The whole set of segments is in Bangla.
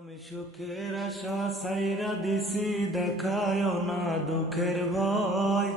আমি সুখের আশা সাইরা দিছি, দেখায় না দুঃখের ভয়।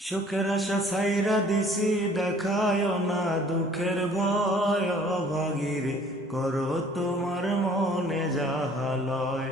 সুখের আশা সাইরা দিছি, দেখায় না দুঃখের ভয়। অভাগীর করো তোমার মনে যাহালয়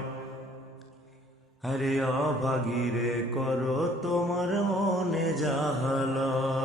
আরে অভাগীরে করো তোমার মনে যাহালয়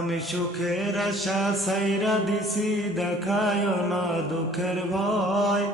আমি সুখের আশা সাইরা দিছি, দেখায় না দুঃখের ভয়।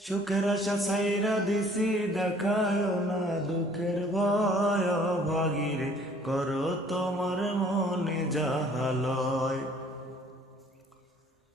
সুখের আশা সাইরা দিছি, দেখায় না দুঃখের ভয়। ভাগিরে, করো তোমার মনে যাহালয়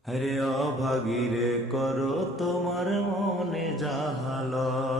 হরে অভাগিরে করো তোমার মনে যাহালয়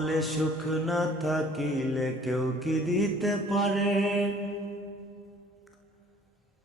কপালে সুখ না থাকিলে কেউ কি দিতে পারে?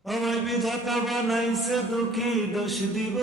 আমায় বিধাতা বানাইছে দুঃখী, দোষ দিব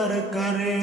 আর কারে?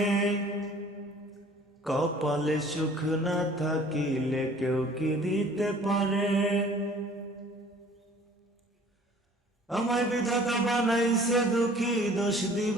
কপালে সুখ না থাকিলে কেউ কি দিতে পারে? আমায় বিধাতা বানাইছে দুঃখী দোষ দিব,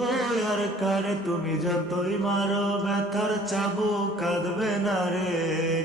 আর কারে তুমি যতই মারো, ব্যথার চাবু কাঁদবে না রে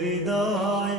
হৃদয়।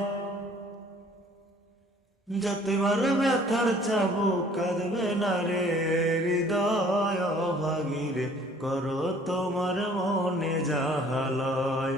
যতই মারো, ব্যথার চাবু কাঁদবে না রে হৃদয়। অভাগীরে করো তোমার মনে যাহালয়।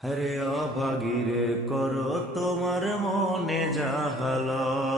হরে অভাগীরে করো তোমার মনে যাহালয়।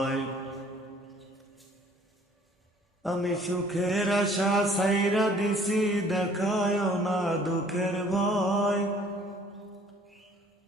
আমি সুখের আশা সাইরা দিছি, দেখায় না দুঃখের ভয়।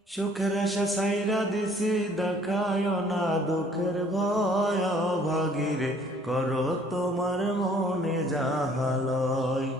সুখের আশা সাইরা দিছি, দেখায় না দুঃখের ভয়। ভাগিরে, করো তোমার মনে যাহালয়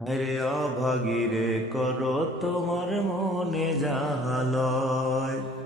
হরে অভাগিরে করো তোমার মনে যাহালয়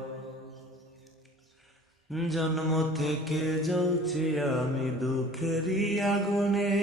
জন্ম থেকে জ্বলছি আমি দুঃখেরই আগুনে।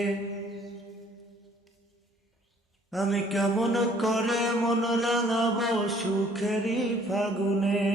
আমি কেমন করে মন রাঙাব সুখেরই ফাগুনে।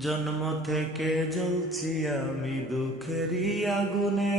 জন্ম থেকে জ্বলছি আমি দুঃখেরই আগুনে।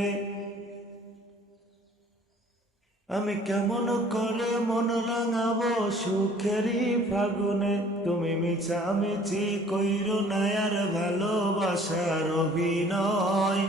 আমি কেমন করে মন রাঙাবো সুখেরই ফাগুনে? তুমি মিছামিছি কইর নায়ার ভালোবাসার অভিনয়।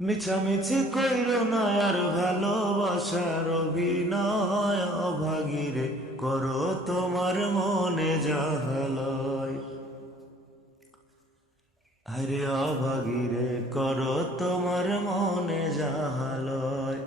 মিছামিছি কইর নায়ার ভালোবাসার অভিনয়। অভাগীরে করো তোমার মনে যাহালয় আরে অভাগিরে কর তোমার মনে যাহালয়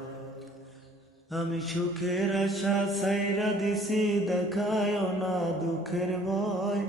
আমি সুখের আশা সাইরা দিছি, দেখায় না দুঃখের ভয়।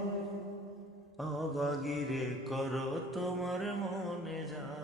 অভাগিরে কর তোমার মনে যাহালয়